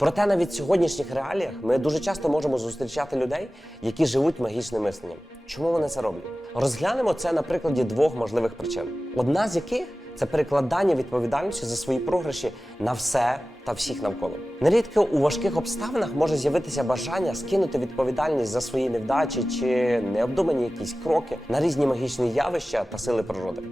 Проте навіть в сьогоднішніх реаліях ми дуже часто можемо зустрічати людей, які живуть магічним мисленням. Чому вони це роблять? Розглянемо це на прикладі двох можливих причин. Одна з яких це перекладання відповідальності за свої програші на все та всіх навколо. Нерідко у важких обставинах може з'явитися бажання скинути відповідальність за свої невдачі чи необдумані якісь кроки на різні магічні явища та сили природи.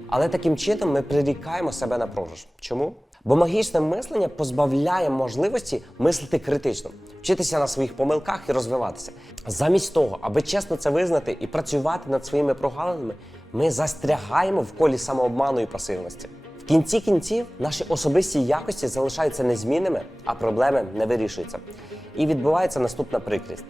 Але таким чином ми прирікаємо себе на програш. Чому? Бо магічне мислення позбавляє можливості мислити критично, вчитися на своїх помилках і розвиватися. Замість того, аби чесно це визнати і працювати над своїми прогалинами, ми застрягаємо в колі самообману і пасивності. В кінці кінців наші особисті якості залишаються незмінними, а проблеми не вирішуються. І відбувається наступна прикрість.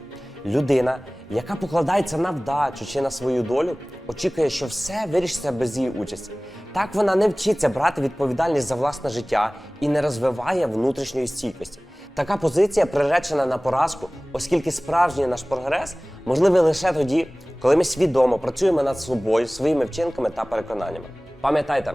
Людина, яка покладається на вдачу чи на свою долю, очікує, що все вирішиться без її участі. Так вона не вчиться брати відповідальність за власне життя і не розвиває внутрішньої стійкості. Така позиція приречена на поразку, оскільки справжній наш прогрес можливий лише тоді, коли ми свідомо працюємо над собою, своїми вчинками та переконаннями. Пам'ятайте,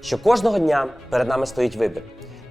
що кожного дня перед нами стоїть вибір: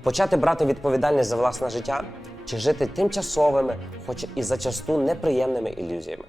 почати брати відповідальність за власне життя чи жити тимчасовими, хоч і зачасту неприємними ілюзіями.